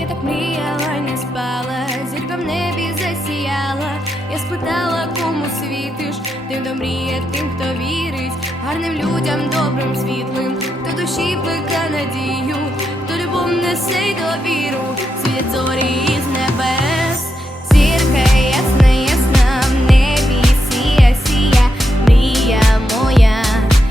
Я так мріяла, не спала, зірка в небі засіяла. Я спитала, кому світиш, тим, до мріє, тим, хто вірить, гарним людям, добрим, світлим, хто душі плеке надію, хто любов несе й довіру, світять зорі із небес.